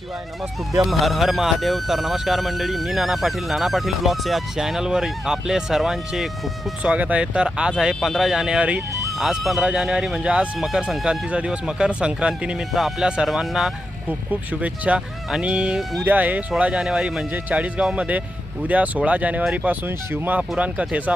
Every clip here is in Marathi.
शिवाय नमस्तुभ्यम हर हर महादेव. तर नमस्कार मंडळी मी नाना पाटील. नाना पाटील ब्लॉग्स या चॅनलवर आपले सर्वांचे खूप खूप स्वागत आहे. तर आज आहे पंधरा जानेवारी. आज पंधरा जानेवारी म्हणजे आज मकर संक्रांतीचा दिवस. मकर संक्रांतीनिमित्त आपल्या सर्वांना खूप खूप शुभेच्छा. आणि उद्या आहे सोळा जानेवारी म्हणजे चाळीसगावमध्ये. उद्या सोळा जानेवारीपासून शिवमहापुराण कथेचा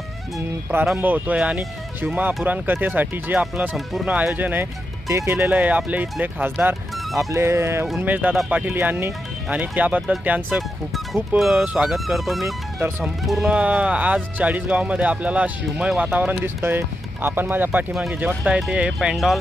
प्रारंभ होतो आहे आणि शिवमहापुराण कथेसाठी जे आपलं संपूर्ण आयोजन आहे ते केलेलं आहे आपले इथले खासदार. आपले उन्मेशदादा पाटील यांनी आणि त्याबद्दल त्यांचं खूप खूप स्वागत करतो मी. तर संपूर्ण आज चाळीसगावमध्ये आपल्याला शिवमय वातावरण दिसतं आहे आपण माझ्या पाठीमागे जे बघताय ते पॅन्डॉल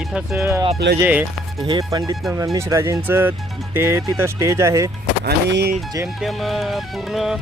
इथंच आपलं जे हे पंडित मिश्राजींचं ते तिथं स्टेज आहे. आणि जेमतेम पूर्ण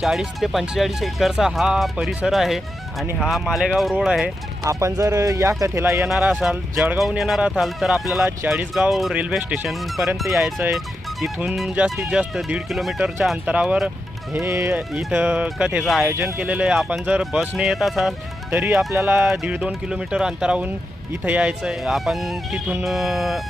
चाळीस ते पंचेचाळीस एकरचा हा परिसर आहे. आणि हा मालेगाव रोड आहे. आपण जर या कथेला येणार असाल जळगावहून येणार असाल तर आपल्याला चाळीसगाव रेल्वे स्टेशनपर्यंत यायचं आहे. तिथून जास्तीत जास्त दीड किलोमीटरच्या अंतरावर हे इथं कथेचं आयोजन केलेलं आहे. आपण जर बसने येत असाल तरी आपल्याला दीड दोन किलोमीटर अंतराहून इथं यायचं आहे. आपण तिथून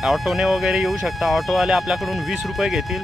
ऑटोने वगैरे येऊ शकता. ऑटोवाले आपल्याकडून वीस रुपये घेतील.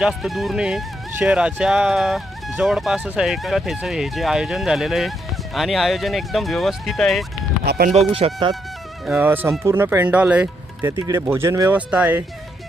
जास्त दूर नाही. शहराच्या जवळपासच आहे. कथेचं हे जे आयोजन झालेलं आहे आणि आयोजन एकदम व्यवस्थित आहे. आपण बघू शकतात संपूर्ण पेंडॉल आहे. त्या तिकडे भोजन व्यवस्था आहे.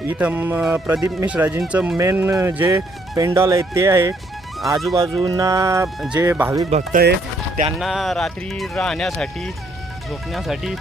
इथं प्रदीप मिश्राजींचं मेन जे पेंडॉल आहे ते आहे. आजूबाजूंना जे भाविक भक्त आहे त्यांना रात्री राहण्यासाठी झोपण्यासाठी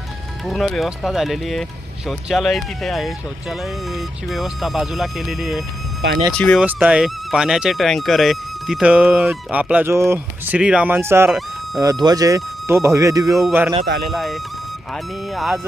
पूर्ण व्यवस्था झालेली आहे. शौचालय तिथे आहे. शौचालयाची व्यवस्था बाजूला केलेली आहे. पाण्याची व्यवस्था आहे. पाण्याचे टँकर आहे. तिथं आपला जो श्रीरामांचा ध्वज आहे तो भव्य दिव्य उभारण्यात आलेला आहे. आणि आज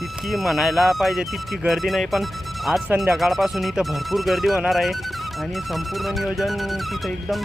तितकी म्हणायला पाहिजे तितकी गर्दी नाही पण आज संध्याकाळपासून इथं भरपूर गर्दी होणार आहे. आणि संपूर्ण नियोजन तिथं एकदम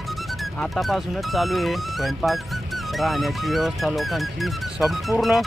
आतापासूनच चालू आहे. स्वयंपाक राहण्याची व्यवस्था लोकांची संपूर्ण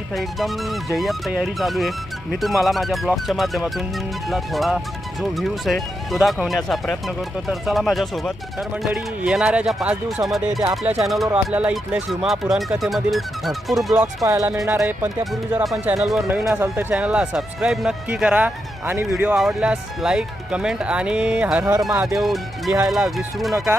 इथं एकदम जय्यत तयारी चालू आहे. मी तुम्हाला माझ्या ब्लॉगच्या माध्यमातून इथला थोडा जो व्ह्यूज आहे तो दाखवण्याचा प्रयत्न करतो. तर चला माझ्यासोबत. तर मंडळी येणाऱ्या ज्या पाच दिवसामध्ये ते आपल्या चॅनलवर आपल्याला इथल्या शिवमा पुराणकथेमधील भरपूर ब्लॉग्स पाहायला मिळणार आहे. पण त्यापूर्वी जर आपण चॅनलवर नवीन असाल तर चॅनलला सबस्क्राईब नक्की करा. आणि व्हिडिओ आवडल्यास लाईक कमेंट आणि हर हर महादेव लिहायला विसरू नका.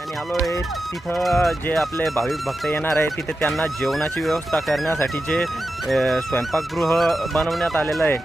आणि आलो आहे तिथं जे आपले भाविक भक्त येणार आहे तिथे त्यांना जेवणाची व्यवस्था करण्यासाठी जे स्वयंपाकगृह बनवण्यात आलेलं आहे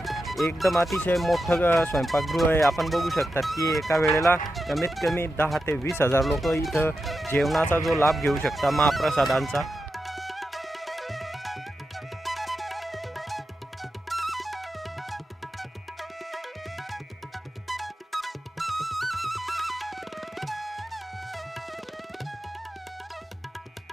एकदम अतिशय मोठं स्वयंपाकगृह आहे. आपण बघू शकतात की एका वेळेला कमीत कमी दहा ते वीस हजार लोक इथं जेवणाचा जो लाभ घेऊ शकता महाप्रसादांचा.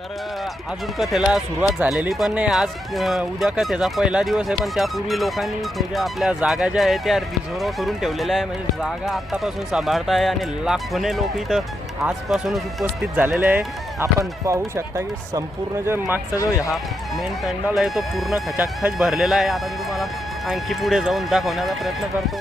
तर अजून अजून कथेला सुरुवात झालेली पण नाही. आज उद्या उद्या कथेचा पहिला दिवस आहे पण त्यापूर्वी लोकांनी ते ज्या आपल्या जागा ज्या आहे त्या रिझर्व करून ठेवलेल्या आहे. म्हणजे जागा आत्तापासून सांभाळत आहे आणि लाखोने लोक इथं आजपासूनच उपस्थित झालेले आहे. आपण पाहू शकता की संपूर्ण जो मागचा जो हा मेन पॅन्डॉल आहे तो पूर्ण खचाखच भरलेला आहे. आता मी तुम्हाला आणखी पुढे जाऊन दाखवण्याचा प्रयत्न करतो.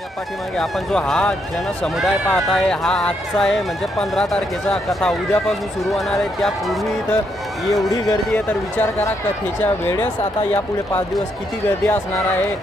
माझ्या पाठीमागे आपण जो हा जनसमुदाय पाहत आहे हा आजचा आहे म्हणजे पंधरा तारखेचा कथा. उद्यापासून सुरू होणार आहे. त्यापूर्वी इथं एवढी गर्दी आहे तर विचार करा कथेच्या वेळेस आता यापुढे पाच दिवस किती गर्दी असणार आहे.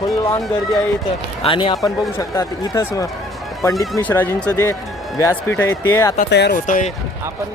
फुल ऑन गर्दी आहे इथं. आणि आपण बघू शकता इथंच पंडित मिश्राजींचं जे व्यासपीठ आहे ते आता तयार होतं आहे आपण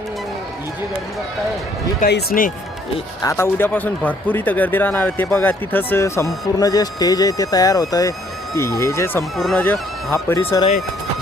ही जी गर्दी बघताय ही काहीच नाही. आता उद्यापासून भरपूर इथं गर्दी राहणार आहे. ते बघा तिथंच संपूर्ण जे स्टेज आहे ते तयार होतं आहे की हे जे संपूर्ण जे हा परिसर आहे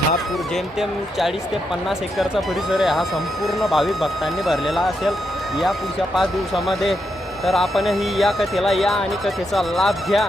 हा पूर जेमतेम चाळीस ते पन्नास एकरचा परिसर आहे हा संपूर्ण भाविक भक्तांनी भरलेला असेल. या पुढच्या पाच दिवसामध्ये तर आपणही या कथेला या आणि कथेचा लाभ घ्या.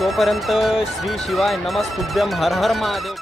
तोपर्यंत श्री शिवाय नमस्तुभ्यम हर हर महादेव.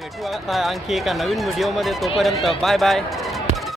भेटू आता आणखी एका नवीन व्हिडिओमध्ये तोपर्यंत बाय बाय.